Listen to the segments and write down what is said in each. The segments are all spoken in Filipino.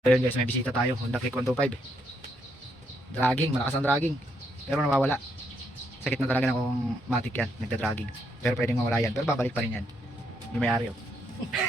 Ayun guys, may bisita tayo. Honda Click 125. Dragging, malakas ang dragging. Pero nawawala. Sakit na talaga na kung matik yan, nagda-dragging. Pero pwedeng mawala yan. Pero babalik pa rin yan. Yung may-ari oh.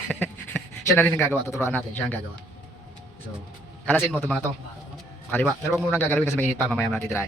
siya na rin ang gagawa. Tuturuan natin. Siya ang gagawa. So, kalasin mo itong mga to. Kaliwa. Pero huwag mo nang gagalawin kasi mainit pa. Mamaya mo natin try.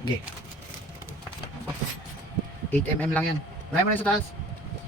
Okay. 8mm lang yan. Marami mo na sa taas.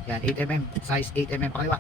Yan, 8mm. Size 8mm. Pakaliwa.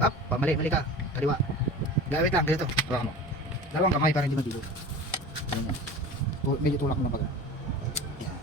Up, pamali, mali ka. Kaliwa. Gawit lang, ganito. Hawakan mo. Dalawang kamay para hindi magbilog. Yan yan. Medyo tulak mo ng baga. Yan.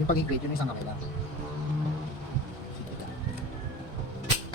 Yung pag-increase, yun isang kamay lang.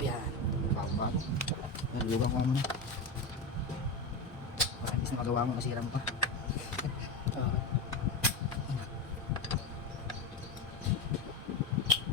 Yan. Bago-bago. Yan, lugang mo muna. Imbis na magawa mo, masira mo pa.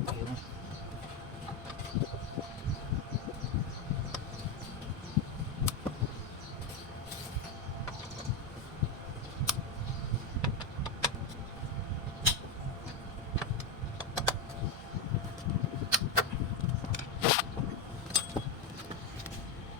Ayun.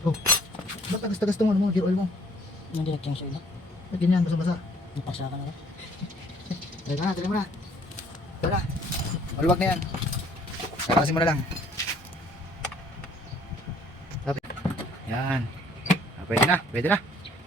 Oh, ba't tagas-tagas tong ano mo, gear oil mo? Direct yung sa'yo. Ba't ganyan, basa-basa? Napasya ka na rin. Teka na, tuloy mo na. Ito na. Maluwag na yan. Kakalasin mo na lang. Sabi. Yan. Ah, pwede na, pwede na.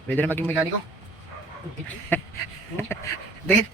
Pwede na maging mekaniko. Dahil.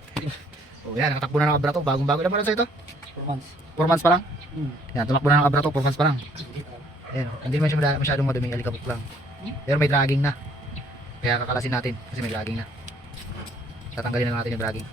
Oh, yan, nakatakbo na ng abrato. Bagong-bago lang pala sa ito. For months. 4 months pa lang. Hmm. Yan, tumakbo na ng abrato. 4 months pa lang. Ayan, oh. hindi naman siya masyadong- masyadong madumi. Alikabok lang. Pero may dragging na. Kaya kakalasin natin kasi may dragging na. Tatanggalin na lang natin yung dragging.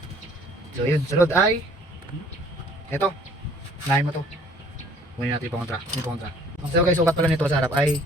So yun, sunod ay Ito. Nahin mo to. Kunin natin yung kontra. Yung kontra. So guys, sukat pala nito sa harap ay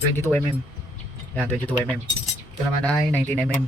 22mm. Yan, 22mm. Ito naman ay 19mm.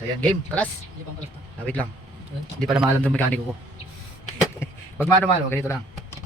So yan, game. Kalas. Hindi pang kalas pa. Ah, wait lang. Hindi pala maalam ng mekaniko ko. Pag mano-mano, ganito lang.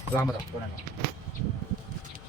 Huwag mo to. Tunan mo.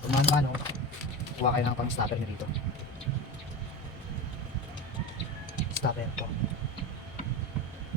Pag mano-mano, kuha kayo ng pang stopper nyo dito. Stopper to.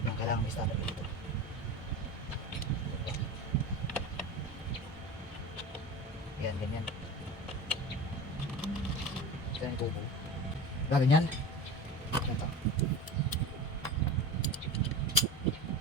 Yan, kailangan may stopper dito. Yan, ganyan. Yan yung tubo. Diba, ganyan? Ito.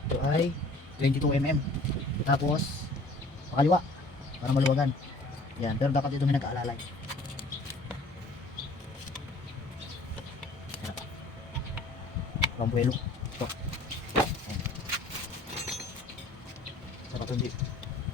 Ito ay 22mm. Tapos, pakaliwa. Para maluwagan. Yan, pero dapat ito may nag-aalalay. Yan. Pambuelo. Ito. Dapat hindi.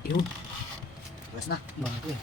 Yun. Alas na. Bago eh.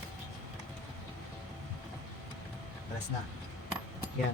Alas na. Yan.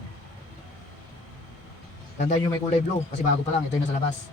Tandaan nyo may kulay blue kasi bago pa lang. Ito yung nasa labas.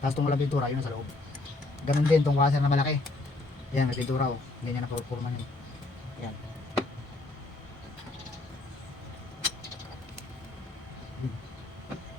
Tapos itong walang pintura, yun nasa loob. Ganun din itong washer na malaki. Yan, may pintura oh. Ganyan ang forma niya. Yan. Hmm.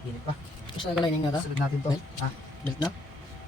Init pa. Gusto na lining na ta? Sunod natin to. Belt? Ah, Belt na?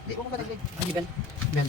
hindi ko makataglig. Hindi belt. Ben.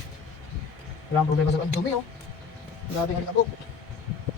Wala akong problema sa ang dumi oh. Grabe ang alikabok.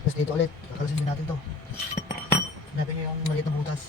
Tapos dito ulit, kakalasin din natin to. Hanapin nyo yung maliit na butas.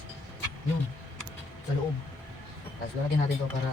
Yun. Sa loob. Tapos lalagyan natin to para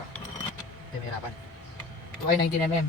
hindi mahirapan. Ito ay 19mm. Yan.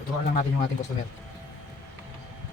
Tuturuan lang natin yung ating customer.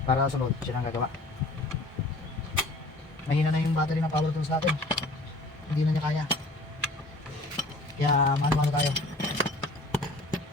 Para sunod, siya nang gagawa. Mahina na yung battery ng power tools natin. Hindi na niya kaya. Kaya mano-mano tayo.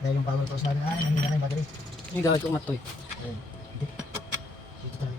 Dahil yung power tools natin, ay, mahina na yung battery. Yung gawin ko umatoy. Ayun. Hindi. Dito tayo.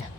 Yan.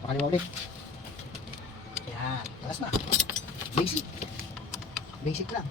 Pakaliwa ulit. Yan. Taas na. Basic. Basic lang.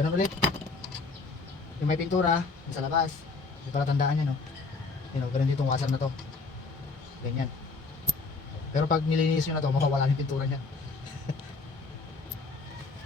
Ganun ulit. Yung may pintura, yung sa labas. Yung para tandaan yan, no? Yun, know, ganun dito yung washer na to. Ganyan. Pero pag nilinis nyo na to, mawawala na yung pintura niya.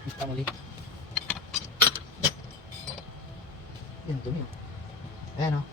Basta muli. Yan, dumi oh. Ayan oh.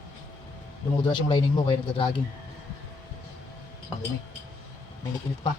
Dumudulas yung lining mo kaya nagda-dragging. Ang dumi. Mainit-init pa.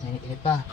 Mainit-init pa.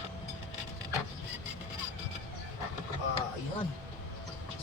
Ah, ayun.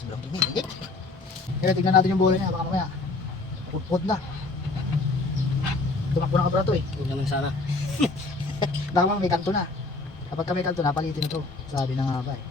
Sobrang dumi. Init. Kaya tignan natin yung bola niya. Baka mamaya. Put-put na. Tumakbo na kabra to eh. Huwag naman sana. Tawang may kanto na. Kapag ka may kanto na, palitin ito. Sabi na nga ba eh.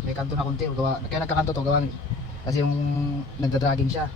May kanto na konti. Gawa, kaya nagkakanto to, gawa kasi yung nagda-dragging siya.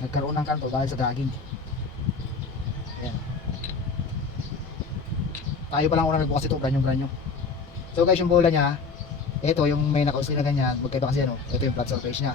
Nagkaroon ng kanto dahil sa dragging. Ayan. Tayo pa lang una nagbukas ito, brand So guys, yung bola niya, ito yung may nakausli na ganyan, magkaiba kasi ano, ito yung flat surface niya.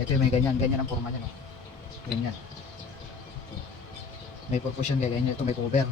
Ito yung may ganyan, ganyan ang forma niya, no? Ganyan. May purpose yan, ganyan. Ito may cover.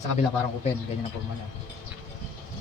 Sa kabila parang open, ganyan ang forma niya.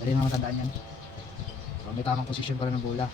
Dali naman tandaan yan. So, may tamang posisyon pa rin ng bola.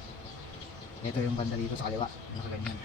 Ito yung banda dito sa kaliwa, naka ganyan.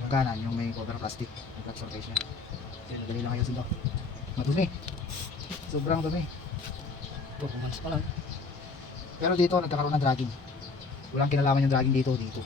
Yung kanan, yung may cover plastic, yung flat surface niya. Dali lang kayo sila. Madumi. Sobrang dumi. 4 months pa lang. Pero dito nagkakaroon ng dragging. Walang kinalaman yung dragging dito, dito.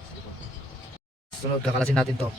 Sunod, kakalasin natin to.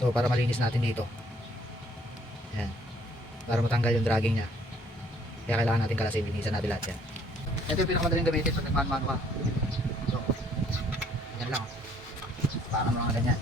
To, para malinis natin dito. Yan. Para matanggal yung dragging niya. Kaya kailangan natin kalasin, linisan natin lahat yan. Ito yung pinakamadaling gamitin pag nagmano-mano ka. So, yan lang. Para mga ganyan.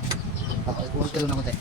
Tapos, buhos ka doon na konti.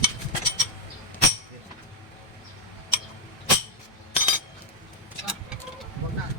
Ah.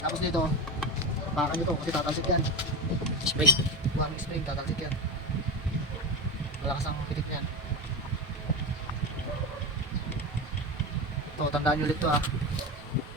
Tapos dito, pakan nyo to kasi tatalsik yan. Huwag mo spring, tatalsik yan. Malakas ang pitik niyan. To, tandaan nyo ulit to ah.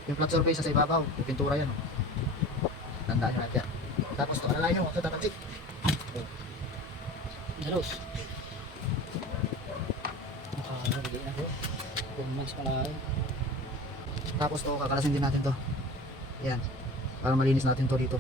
Yung flat surface sa ibabaw, yung pintura yan. Oh. Tandaan nyo lahat yan. Tapos to, alalayan nyo, ito tatalsik. Dalos. Nakano, hindi na. 4 months pa lang. Tapos to, kakalasin din natin to. Yan. Para malinis natin to dito.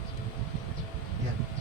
Yan.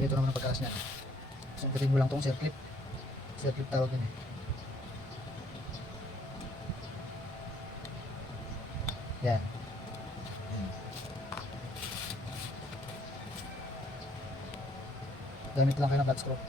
Ganito naman ang pagkalas niya. Sungkitin mo lang tong circlip. Circlip tawag yun eh. Yan. Gamit lang kayo ng flat screw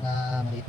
na maliit.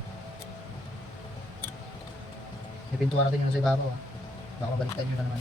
May pintuan natin yun sa ibabaw. ah. Baka mabaliktad nyo na naman.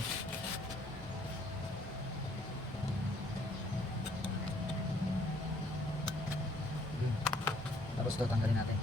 Ito, tanggalin natin.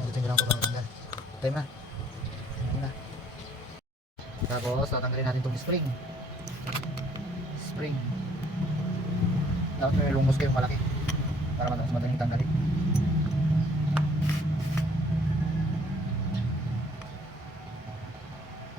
Ulitin nyo lang ito para matanggal. Time na. Time na. Tapos, tatanggalin natin itong spring. Spring. Dapat may lumos kayong malaki para mas madaling tanggalin.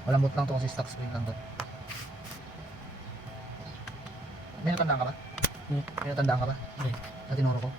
Malambot lang to kasi stock spring lang to. May natandaan ka ba? Hmm. May natandaan ka ba? Hindi. Sa tinuro ko?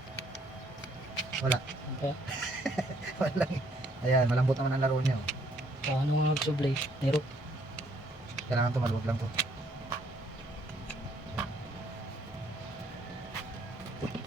Wala. Okay. Wala. Ayan, malambot naman ang laro niya. oh. Paano nga nag-sublay? Nero. Kailangan to maluwag lang to.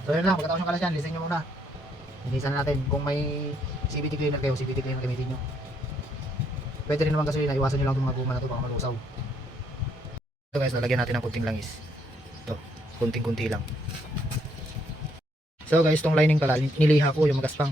So yun lang, pagkatapos yung kalas yan, lisin nyo muna. Linisan natin. Kung may CVT cleaner kayo, CVT cleaner gamitin nyo. Pwede rin naman kasi na iwasan nyo lang itong mga guma na to, baka malusaw. Ito guys, lalagyan natin ng kunting langis. Kunting-kunti lang. So guys, itong lining pala, niliha ko yung magaspang.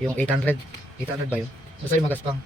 Yung 800. 800 ba yun? Basta yung magaspang.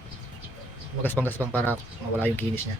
Magaspang-gaspang para mawala yung kinis niya.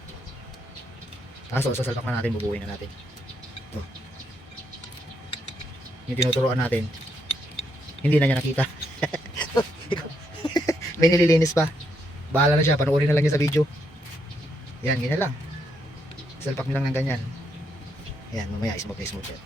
Kaso, sasalpak na natin, bubuuin na natin. Ito. Yung tinuturoan natin, hindi na niya nakita. May nililinis pa. Bahala na siya, panoorin na lang niya sa video. Yan, ganyan lang. Salpak niyo lang ng ganyan. Yan, mamaya smooth na smooth yan.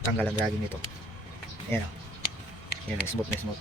Tanggal ang dragging nito. Ayan o. Yan, smooth na smooth.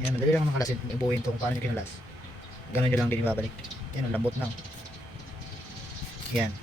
Yan, madali lang makalasin. Ibuhin to kung paano nyo kinalas. Ganun nyo lang din ibabalik. Yan, ang lambot lang. Yan.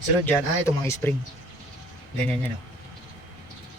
Sunod dyan, ah, itong mga spring. Ganyan yan o.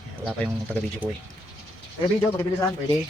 Yan, Wala pa yung taga-video ko eh. Taga-video, pakibilisan, pwede.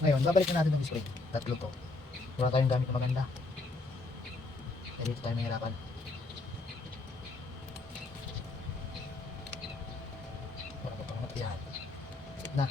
Ngayon, babalik na natin ng spring. Tatlo to. Wala tayong gamit na maganda. Kaya dito tayo mahirapan. Wala pa pang yan. Sit na.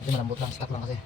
Hindi malambot lang, stock lang kasi.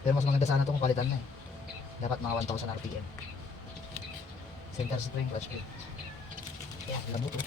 Pero mas maganda sana ito kung palitan na eh. Dapat mga 1,000 RPM. Center spring, clutch plate. Yan, lambot oh.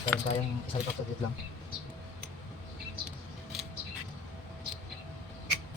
Kayang kayang isalpak sa lang.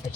Ay.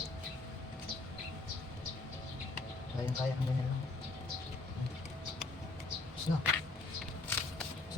Kayang kaya ng ganyan lang.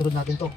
Sunod natin to.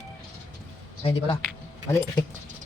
Ay, hindi pala. Mali.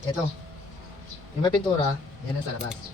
Ito. Yung may pintura, yan ang sa labas.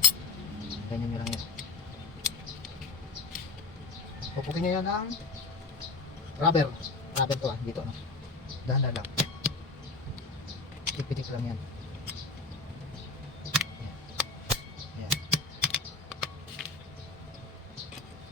Ganyan nyo lang yan. Pupukin nyo yan ng rubber. Rubber to ah, dito ano. Dahan-dahan lang. Pitik-pitik lang. Yan. Yan.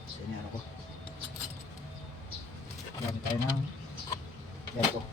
So, yan ano ko. Gamit tayo ng ganito.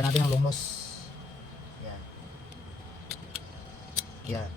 Yan, gamitan natin ang longnos. Yan. Yan.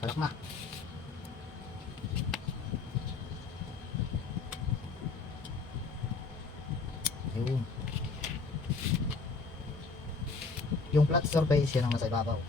Palak na. Ayun. Yung flat surface yan ang nasa ibabaw.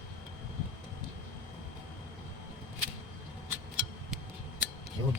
Yun.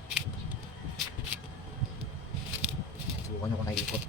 Subukan nyo kung naiikot.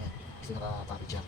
Yan. Kasi nakakapit siya.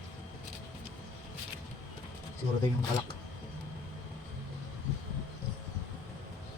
Siguro ito yung nakalak.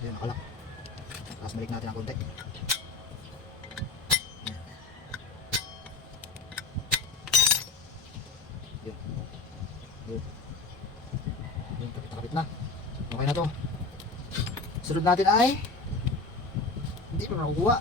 Yung nakalak. Tapos balik natin ang konti. Yan. Yun. Yun. Yun, kapit-kapit na. Okay na to. Sunod natin ay hindi pa nakukuha.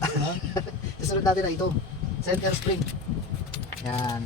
Susunod natin ay ito. Center spring. Yan.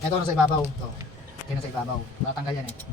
Ito nasa ibabaw. Ito. Ito nasa ibabaw. Natanggal yan eh.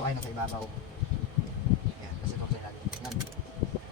Ito ay nasa ibabaw. Yan. Kasi ito sa ilalim. Yan.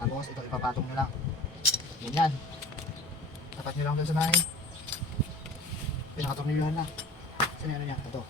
Tapos ito ipapatong nyo lang. Ganyan. Tapat nyo lang doon sa may pinakatornilyohan na. Saan ano yan? Ito.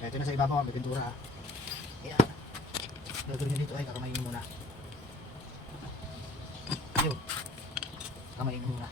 Ito nasa ibabaw. May pintura ha. Yan. Gagawin nyo dito ay kakamayin nyo muna. Yun. Kakamayin nyo muna.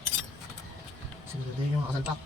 Siguraduhin yung nakasalpak.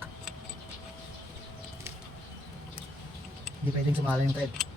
Hindi pwedeng sumala yung thread.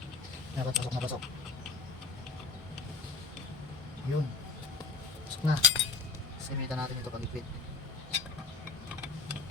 Dapat pasok na pasok. Yun. Pasok na. Simitan natin ito pag ipit.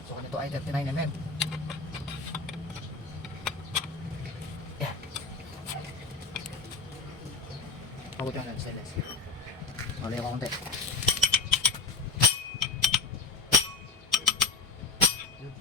So, ito ay 39mm. Yan. Pagod yung stainless. Mali ako konti. Yun.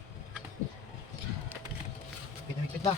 Pinamikpit na.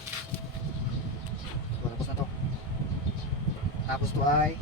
So, tapos na to. Tapos to ay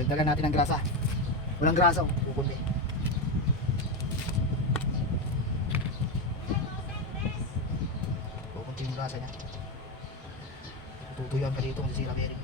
dagdagan natin ng grasa. Walang grasa, oh. pupunti. Pupunti yung grasa niya. Tutuyuan ka dito kung sisira bearing.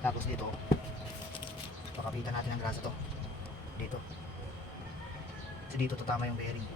Tapos dito, natin ang grasa to. Dito. Kasi dito tatama yung bearing.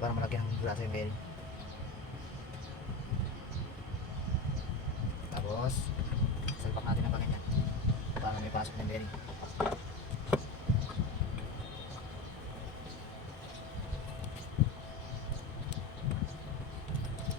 Para malagyan ng grasa yung bearing. Tapos, salpak natin ang ganyan. Para may pasok ng bearing.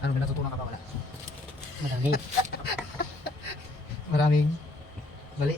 Ano, may natutunan ka pa wala? Madami. Maraming mali.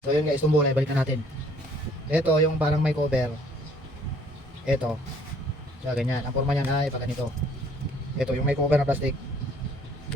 So yun guys, bola, balikan natin. Ito yung parang may cover. Ito. Kaya ganyan. Ang forma niyan ay pag ganito. Ito yung may cover na plastic.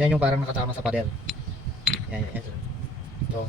Yan yung parang nakatama sa pader. Yan, yan. Ito. Ito.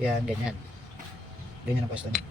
Yan, ganyan. Ganyan ang pwesto niya.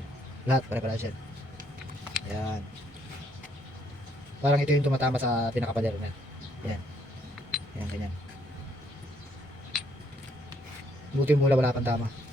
Lahat, pare-pare siya. Yan. Parang ito yung tumatama sa pinakapader na. Yan. Yan, ganyan. Buti mula wala pang tama.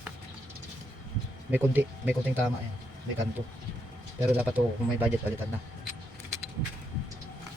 May kunti, may kunting tama yan. May kanto. Pero dapat to kung may budget palitan na.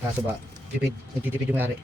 Kaso ba, tipid, nagtitipid yung yari.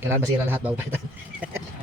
Kailangan masira lahat bago palitan.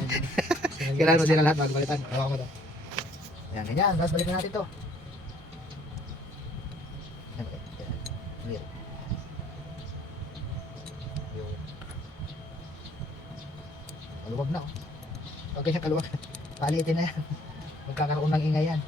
Kailangan masira lahat bago palitan. Hawakan mo to. Yan, ganyan. Tapos balikan natin to. Yan. Yan. Clear. Yung... Maluwag na oh. Pag ganyan kaluwag, palitin na yan. Magkakaroon ng ingay yan.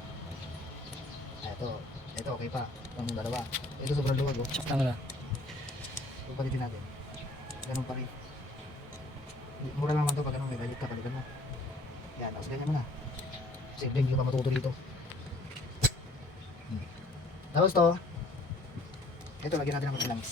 Ah, ito, okay pa. Itong dalawa. Ito sobrang luwag oh. Check na na. So, palitin natin. Ganun pa rin. Mura lang naman to pag ano, may galit ka, palitan mo. Yan, tapos ganyan mo na. Kasi hindi ka pa matuto dito. Tapos to, ito lagyan natin ng langis.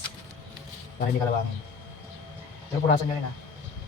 Para hindi kalawangin. Pero purasan rin ha.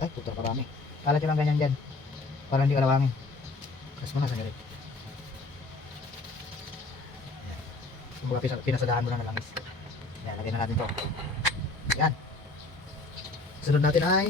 Ay, puto parami. Kalat nyo lang ganyan dyan. Para hindi kalawangin. Tapos punasan nyo rin. Ayan. Kumbaga pinasadaan mo lang ng langis. Ayan, lagyan na natin to. Yan. Sunod natin ay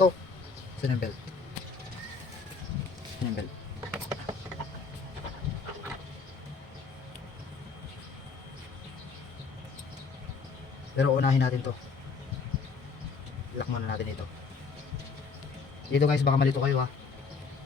to. Yung belt. Pero unahin natin to. Lock muna natin ito. Dito guys, baka malito kayo ha.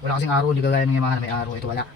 Wala kasing araw, hindi kagaya ng Yamaha na may araw. Ito wala.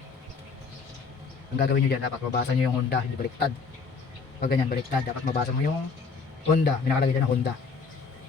Ang gagawin nyo dyan, dapat mabasa nyo yung Honda, hindi baliktad. Pag ganyan, baliktad, dapat mabasa mo yung Honda. May nakalagay dyan na Honda.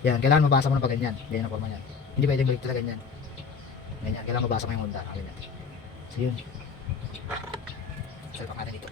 Yan, kailangan mabasa mo na pag ganyan. Ganyan ang forma niyan. Hindi pwedeng baliktad na ganyan. Ganyan, kailangan mabasa mo yung Honda. Ganyan. So yun. Salpak natin dito.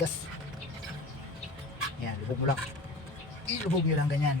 Gas. Yan, lubog mo lang. Ilubog nyo lang ganyan.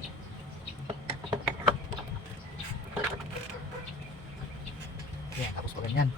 Yan, tapos pa ganyan.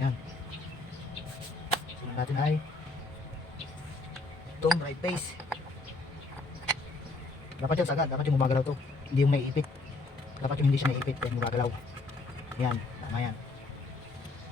Yan. Sunod natin ay itong right face. Dapat yung sagad, dapat yung gumagalaw to. Hindi yung naiipit. Dapat yung hindi siya naiipit, yan gumagalaw. Yan, tama yan.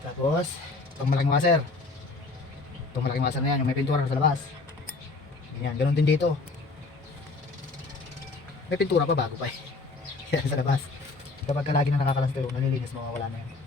Tapos, itong malaking washer. Itong malaking washer na yan, yung may pintura sa labas. Yan, ganun din dito. May pintura pa bago pa eh. Yan sa labas. Kapag ka lagi na nakakalanstero, nalilinis, mawawala na yan. Yan.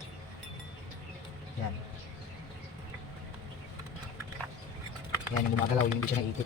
Yan yung gumagalaw, yung hindi siya naipit.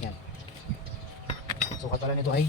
Yan. Sukat pala nito ay,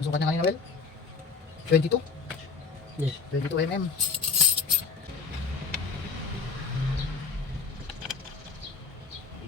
ang sukat niya kanina, Well? 22? Yes. 22 mm.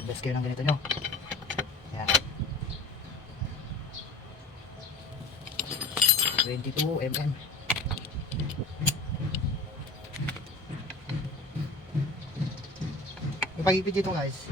Invest kayo ng ganito nyo. Yan. 22 mm. Yung pag-ipit dito guys,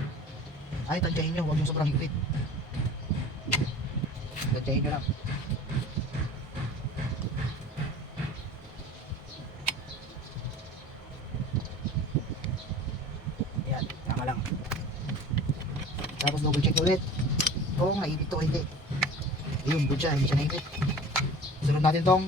ay tantyahin nyo, huwag yung sobrang hipit. Tantyahin nyo lang. Yan, tama lang. Tapos double check ulit. Kung naipit to hindi. Yun, good siya, hindi siya naipit. Sunod natin tong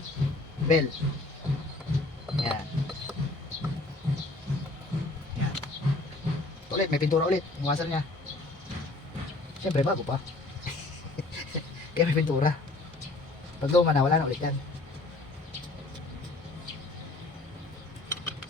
bell. Yan. Yan. Ito ulit, may pintura ulit. Yung washer niya. Siyempre, bago pa. Kaya may pintura. Pag luma na, wala na ulit yan.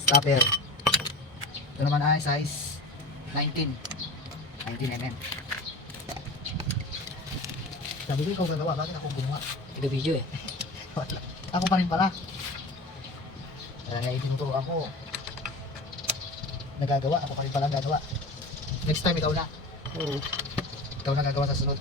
Stopper. Ito naman ay size 19. 19 mm. Sabi ko ikaw gagawa, bakit ako gumawa? Ito video eh. Ako pa rin pala. Kaya ituturo ako. Nagagawa, ako pa rin pala gagawa. Next time ikaw na. Oo. Ikaw na gagawa sa sunod.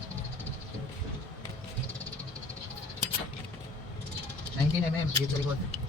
19 mm, dito sa likod.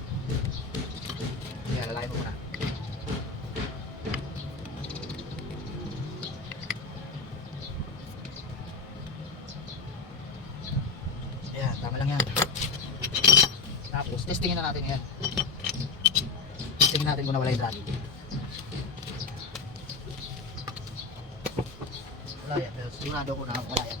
Wala yan, pero sigurado ko na wala yan.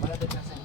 Wala doon kasi.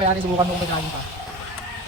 Kung may ani, subukan mo dragging pa.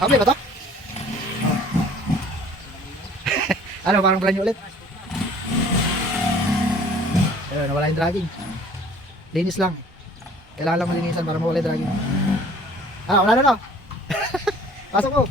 Kami ba to? Oh. ano, parang brand new ulit. Ayun, nawala yung dragging. Linis lang. Kailangan lang malinisan para mawala yung dragging. Ah, wala na no. Pasok mo.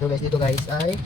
So guys, dito guys ay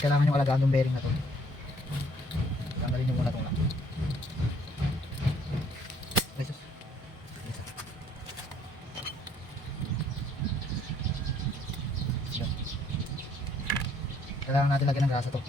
kailangan yung alagaan ng bearing na to. tanggalin nyo muna itong lock. Ay, sus. Isa. Yan. Kailangan natin lagyan ng grasa to.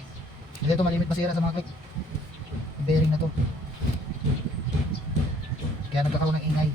Kasi ito malimit masira sa mga click. Yung bearing na to. Kaya nagkakaroon ng ingay.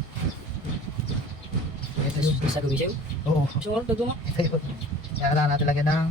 Ito yun. Sa siya. Oo. Dagduma. Ito yun. Kaya kailangan natin lagyan ng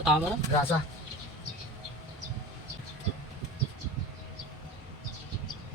tatama na. grasa.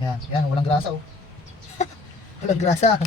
Yan, yan, walang grasa oh. walang grasa.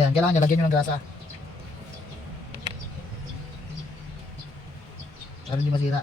Yan, kailangan nyo lagyan nyo ng grasa. Para hindi masira.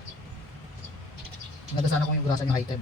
Maganda sana kung yung grasa nyo high temp.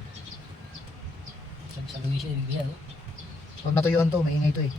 Sa, sa gawin siya, ibigyan. No? Pag natuyuan to, maingay to eh.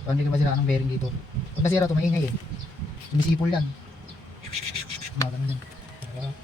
Para hindi ka masiraan ng bearing dito. Pag nasira to, maingay eh. Sumisipol yan. Gumagano yan.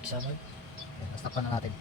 Isabag. Tapos takpan na natin.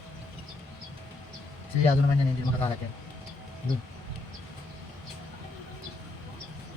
Silyado naman yan, hindi makakalat yan. Yun.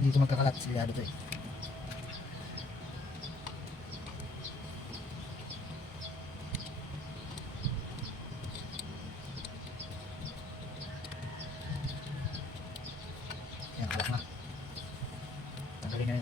Hindi ito magkakalat, silyado to eh.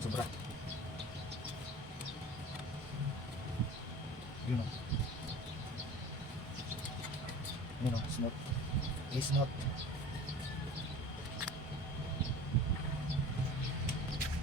Sobra. Yun o. Yun o, smooth. Is not.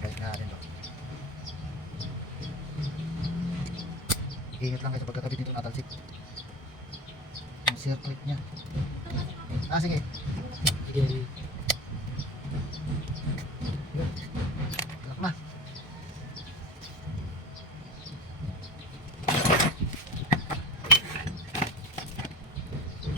Balik na natin to. Ingat lang kayo sa pagkakabit nito natalsik. Yung circuit niya. Ah, sige. Sige. Yun. Lock na.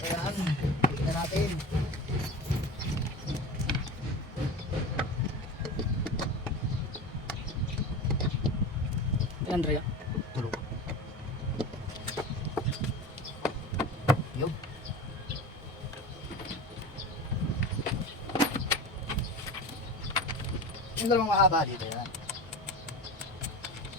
Ayan. Tingnan natin. Yan, Andrea. Tulog. Yun. Yung dalawang mahaba dito yan.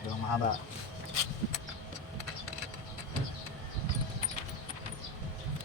Dalawang mahaba.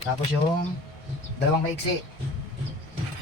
Tapos yung dalawang maiksi.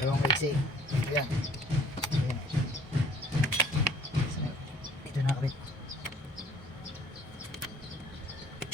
Dalawang maiksi. Yan. Yan. Ito na nakabit.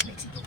Maiksi to.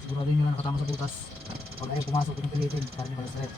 Sigurado nyo na nakatama sa butas. Huwag ayaw pumasok itong pilitin para nyo pala straight.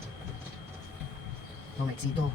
Ito, maiksi ito.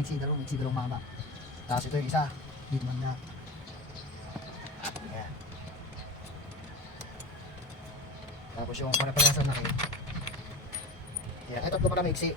Dalawa naman ito maiksi. Dalawang mahaba. Tapos ito yung isa. Dito man na. Ayan. Tapos yung pare-parehasan na kayo. Ayan. Ay, tatlo pala maiksi.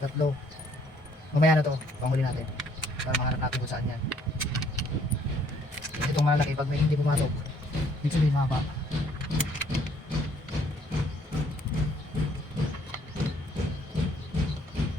Tatlo. Mamaya na to. Panghuli natin. Para mahanap natin kung saan yan. Itong malaki, pag may hindi pumatok, ibig sabihin mahaba.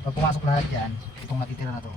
Pag pumasok lahat yan, itong natitira na to,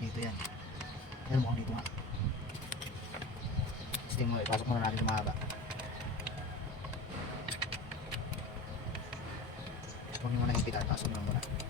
dito yan. Yan mukhang dito nga. Gusto mo, ipasok muna natin mahaba. Huwag nyo muna himpitan, pasok mo muna.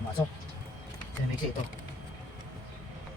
Pumasok. Sinamiksi ito.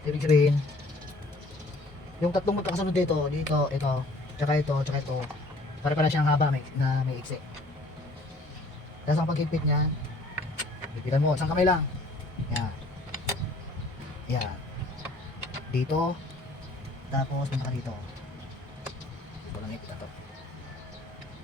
Ibig sabihin, yung tatlong magkakasunod dito, dito, ito, tsaka ito, tsaka ito, para pala siyang haba may, na may iksi. Tapos ang paghigpit niya, higpitan mo, isang kamay lang. Yan. Yan. Dito, tapos punta dito. Walang higpit na to.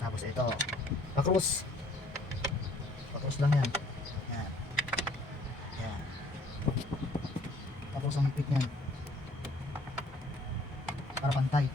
Tapos ito, pakrus. Pakrus lang. Yan. Yan. Tapos ang higpit niyan. Para pantay.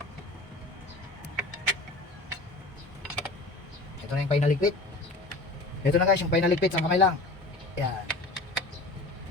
Ito na yung final higpit. Ito na guys, yung final higpit. Sa kamay lang. Yan.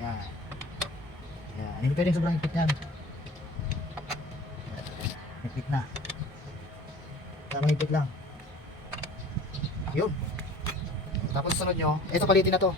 Yan. Yan. Hindi pwedeng sobrang higpit. Yan. Higpit na. Tamang higpit lang. Yun. Tapos sunod nyo, ito palitin na to.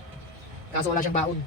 Kaso wala siyang baon.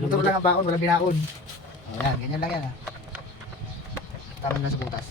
Motor lang ang baon, walang binaon. O yan, ganyan lang yan ha. Tama lang sa butas.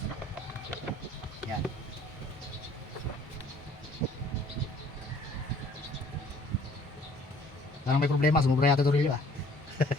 Yan. Parang may problema, sumubra yata ito rin ah.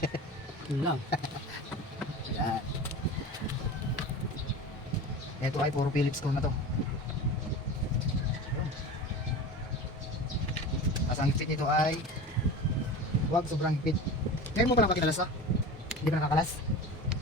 Yun lang. Yan. Ito ay puro Philips ko na to. Tapos ang higpit nito ay Huwag sobrang higpit. Ngayon mo pa lang ba kinalas ah? Hindi pa nakakalas?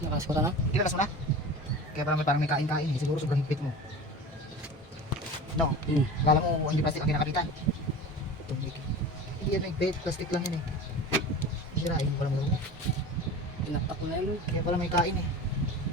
Nakalas ko na. Kinalas mo na? Kaya parang may, parang may kain-kain eh. Siguro sobrang higpit mo. No, Hmm. kala mo hindi plastic ang kinakapitan. Tumigil. Hindi yan higpit, plastic lang yan eh. Sirain mo pala mo. Tinapak ko na yun. Kaya pala may kain eh.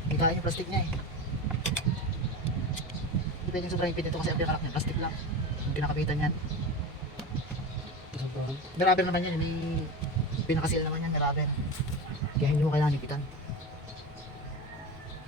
May kain yung plastic niya eh. Hindi pwede yung sobrang higpit nito kasi ang pinakalak niya, plastic lang. Yung kinakapitan yan. Rubber naman yan, may pinakasil naman yan, may rubber. Kaya hindi mo kailangan hipitan.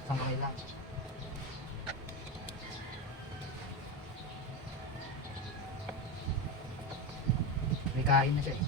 Isang kamay lang. May kain na siya eh.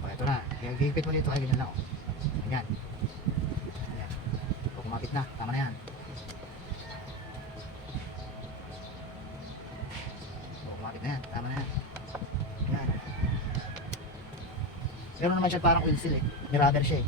O, ito na. Kaya higpit mo dito, ay ganyan lang. oh. Ganyan. Ganyan. Naman siya parang oil seal eh. May siya eh.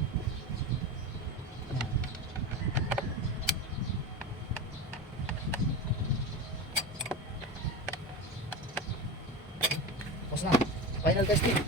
Tapos na. Final testing.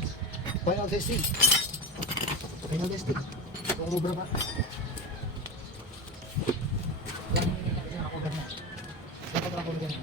Final testing. Final testing. Kung rubber ba? Yan yung nakakover na. Dapat nakakover yan.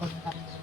Pag nakakover.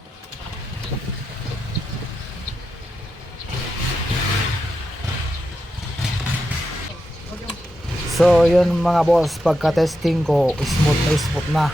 So yun mga boss, pagka-testing ko, smooth na smooth na.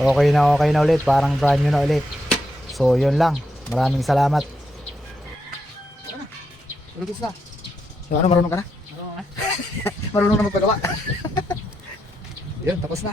Okay na okay na ulit, parang brand new na ulit. So yun lang, maraming salamat. Tara na, na. So ano, marunong ka na? Ano nga? Marunong na magpagawa. yun, tapos na.